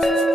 Thank you.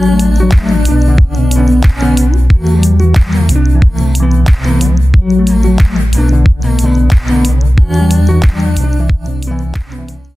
love.